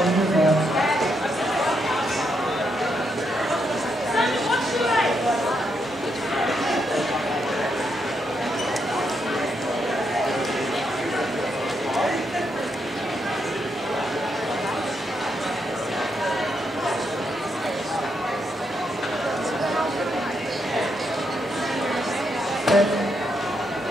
Because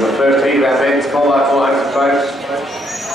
the first tee that call that 400 folks.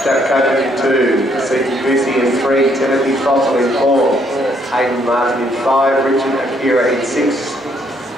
Jack Copeman in two, Seaton Puzey in three, Timothy Throssell in four, Hayden Martin in five, Richard Akera in six,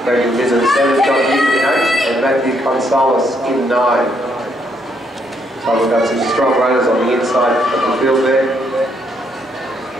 Brenton Mizen in seven, John Newcomb in eight, and Matthew Konsolis in nine. So we've got some strong runners on the inside of the field there.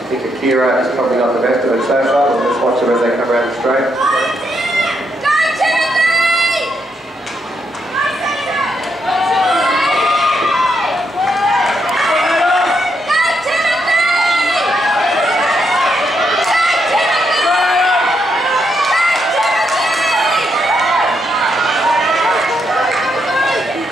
I think Akera has probably got the best of it so far, but let's watch them as they come around the straight.